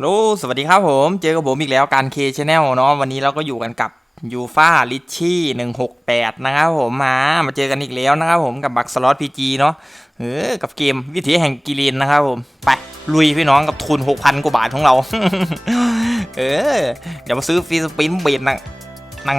ฮัลโหล สวัสดีครับผม เจอกับผมอีกแล้วการเคชแนลเนาะ วันนี้เราก็อยู่กันกับยูฟาลิชชี่หนึ่งหกแปดนะครับผม มา มาเจอกันอีกแล้วนะครับผมกับบักสล็อตพีจีเนาะ เออ กับเกมวิถีแห่งกิรินนะครับผม ไป ลุยพี่น้องกับทุนหกพันกว่าบาทของเรา เออ เดี๋ยวมาซื้อฟรีสปินเบดนัก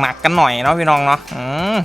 หนักๆกันหน่อยเนาะพี่น้องเนาะอืม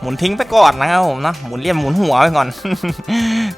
หมุนทิ้งไปก่อนนะครับผมเนาะหมุนเลี่ยมหมุนหัวไปก่อน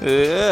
เออ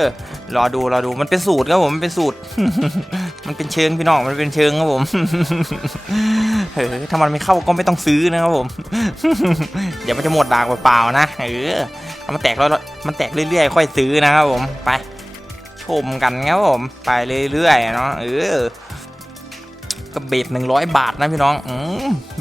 รอดูรอดูมันเป็นสูตรครับผมมันเป็นสูตร มันเป็นเชิงพี่น้องมันเป็นเชิงครับผมเออถ้ามันไม่เข้าก็ไม่ต้องซื้อนะครับผมเดี๋ยวมันจะหมดดากเปล่าๆนะเออถ้ามันแตกแล้วมันแตกเรื่อยๆ ค่อยซื้อนะครับผมไป ชมกันครับผมไปเรื่อยๆเนาะเออ ก็เบสหนึ่งร้อยบาทนะพี่น้องอ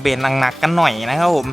เบสหนักๆกันหน่อยนะครับผม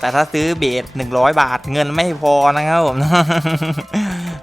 แต่ถ้าซื้อเบสหนึ่งร้อยบาทเงินไม่พอนะครับผม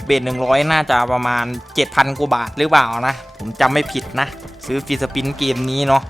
เบสหนึ่งร้อยน่าจะประมาณเจ็ดพันกว่าบาทหรือเปล่านะ ผมจำไม่ผิดนะ ซื้อฟีสปินเกมนี้เนาะ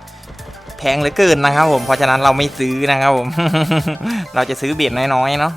แพงเหลือเกินนะครับผมเพราะฉะนั้นเราไม่ซื้อนะครับผม เราจะซื้อเบสน้อยๆเนาะ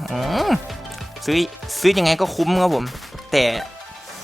ซื้อซื้อยังไงก็คุ้มครับผม แต่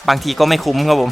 บางทีก็ไม่คุ้มครับผม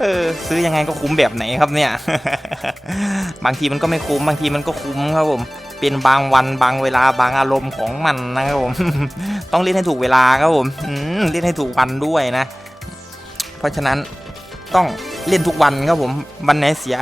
เออซื้อยังไงก็คุ้มแบบไหนครับเนี่ย บางทีมันก็ไม่คุ้มบางทีมันก็คุ้มครับผมเป็นบางวันบางเวลาบางอารมณ์ของมันนะครับผม ต้องเล่นให้ถูกเวลาครับผมเล่นให้ถูกวันด้วยนะ เพราะฉะนั้นต้องเล่นทุกวันครับผมวันไหนเสีย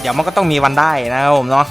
เดี๋ยวมันก็ต้องมีวันได้นะครับผมเนาะ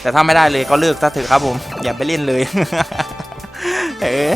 แต่ถ้าไม่ได้เลยก็เลิกซะเถอะครับผม อย่าไปเล่นเลยเออ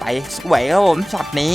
ไปสวยครับผมช็อตนี้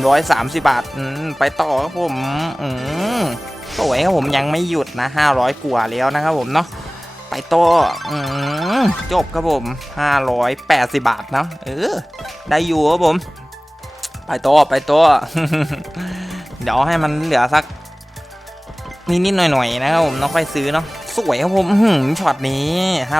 330 บาทไปต่อครับผมอืม สวยครับผมยังไม่หยุดนะ 500กว่าแล้วนะครับผมเนาะไปต่ออืมจบครับผม 580 บาทเนาะเออได้อยู่ครับผม ไปต่อไปต่อเดี๋ยวให้มันเหลือสักนิดๆหน่อยๆนะครับผมน้องค่อยซื้อเนาะสวยครับผมอื้หือช็อตนี้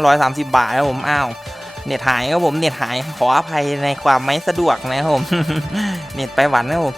530 บาทครับผมอ้าวเน็ตหายครับผมเน็ตหายขออภัยในความไม่สะดวกนะครับผมเน็ตไปหวันนะครับผม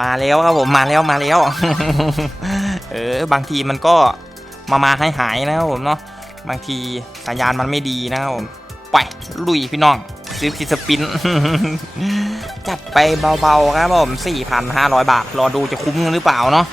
มาแล้วครับผมมาแล้วมาแล้ว เออบางทีมันก็มามาให้หายนะครับผมเนาะบางทีสัญญาณมันไม่ดีนะครับผมไปลุยพี่น้องซื้อฟิสปิน จัดไปเบาๆครับผม4,500 บาท รอดูจะคุ้มหรือเปล่าเนาะ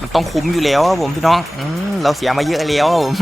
มันต้องคุ้มอยู่แล้วครับผมพี่น้องอืเราเสียมาเยอะแล้วครับผม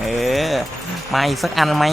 เออมาอีกสักอันไหม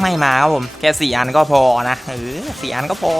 ไม่มาครับผมแค่สี่อันก็พอนะเออสี่อันก็พอ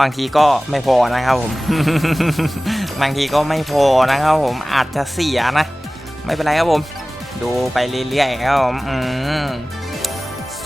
บางทีก็ไม่พอนะครับผม บางทีก็ไม่พอนะครับผมอาจจะเสียนะ ไม่เป็นไรครับผม ดูไปเรื่อยๆครับผมอืม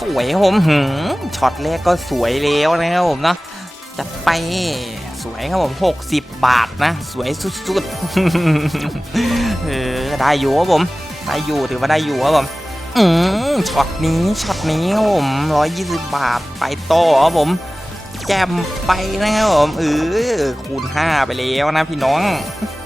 สวยครับผมหืมช็อตแรกก็สวยแล้วนะครับผมเนาะจัดไปสวยครับผม 60 บาทนะ สวยสุดๆเออได้อยู่ครับผมได้อยู่ถือว่าได้อยู่ครับผม อืมช็อตนี้ช็อตนี้ครับผม120บาทไปต่อครับผม แจมไปนะครับผมเออคูณ5ไปแล้วนะพี่น้อง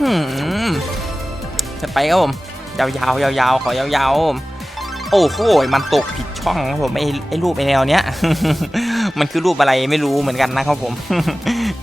อื้อหือจะไปครับผมยาวๆยาวๆขอยาวๆผมโอ้โหมันตกผิดช่องครับผมไอ้ไอ้รูปไอ้แนวเนี้ย มันคือรูปอะไรไม่รู้เหมือนกันนะครับผม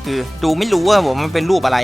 คือดูไม่รู้ว่าผมมันเป็นรูปอะไร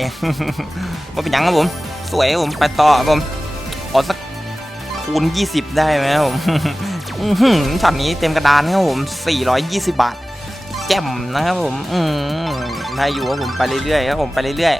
ว่าเป็นยังครับผม สวยครับผมไปต่อครับผมขอสัก คูณ 20 ได้ไหมครับผมอื้อหือช็อตนี้เต็มกระดานครับผม 420 บาท แจ่มนะครับผมอืมได้อยู่ครับผมไปเรื่อยๆครับผมไปเรื่อย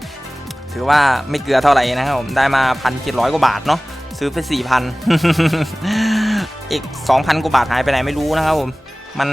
ๆ ถือว่าไม่เกลือเท่าไหร่นะครับผมได้มาพันเจ็ดร้อยกว่าบาทเนาะซื้อไปสี่พันอีกสองพันกว่าบาทหายไปไหนไม่รู้นะครับผม มัน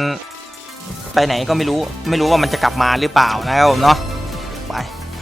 ไปไหนก็ไม่รู้ ไม่รู้ว่ามันจะกลับมาหรือเปล่านะครับผมเนาะไป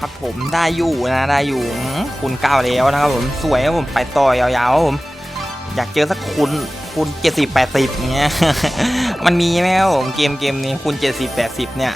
ครับผมได้อยู่นะได้อยู่คูณเก้าแล้วนะครับผมสวยครับผมไปต่อยาวๆครับผมอยากเจอสักคูณคูณเจ็ดสิบแปดสิบเงี้ย มันมีไหมครับผมเกมเกมนี้คูณเจ็ดสิบแปดสิบเนี่ย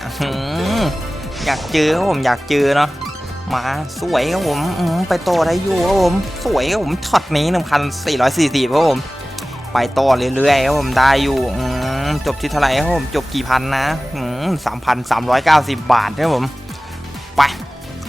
อยากเจอครับผมอยากเจอเนาะ มาสวยครับผมไปต่อได้อยู่ครับผม สวยครับผมช็อตนี้หนึ่งพันสี่ร้อยสี่สิบครับผม ไปต่อเรื่อยๆครับผมได้อยู่จบที่เท่าไหร่ครับผมจบกี่พันนะสามพันสามร้อยเก้าสิบบาทครับผม ไป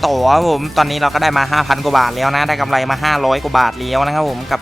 ต่อครับผม ตอนนี้เราก็ได้มา 5,000 กว่าบาทแล้วนะ ได้กำไรมา 500 กว่าบาทแล้วนะครับผม กับ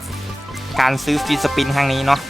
การซื้อฟีสปินครั้งนี้เนาะ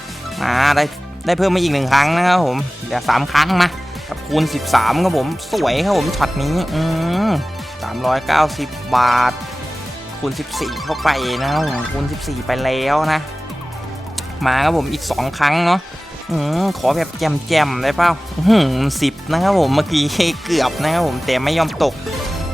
มาได้ได้เพิ่มมาอีกหนึ่งครั้งนะครับผม เดี๋ยวสามครั้งมา กับคูณ 13 ครับผม สวยครับผมช็อตนี้ อืม390บาท คูณ 14 เข้าไปนะครับผม คูณ 14 ไปแล้วนะ มาครับผมอีก 2 ครั้งเนาะอขอแบบแจมๆได้เปล่าสิบนะครับผมเมื่อกี้เกือบนะครับผมแต่ไม่ยอมตก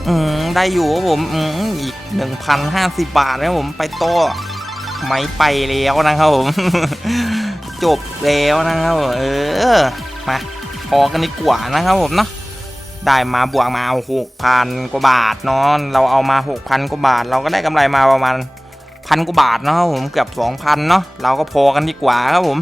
อืมได้อยู่ครับผมอืมอีก1,050บาทนะครับผมไปต่อไม่ไปแล้วนะครับผม จบแล้วนะครับผมเออมาพอกันดีกว่านะครับผมเนาะได้มาบวกมาหกพันกว่าบาทเนาะเราเอามาหกพันกว่าบาท เราก็ได้กำไรมาประมาณพันกว่าบาทเนาะครับผมเกือบสองพันเนาะเราก็พอกันดีกว่าครับผม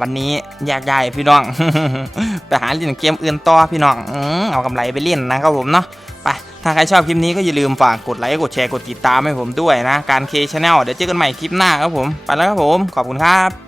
วันนี้แยากย้ายพี่น้องไปหาเล่นเกมอื่นต่อพี่น้องอเอากำไรไปเล่นนะครับผมเนาะ ถ้าใครชอบคลิปนี้ก็อย่าลืมฝากกดไลค์กดแชร์กดติดตามให้ผมด้วยนะ การเคชแนลเดี๋ยวเจอกันใหม่คลิปหน้าครับผม ไปแล้วครับผม ขอบคุณครับ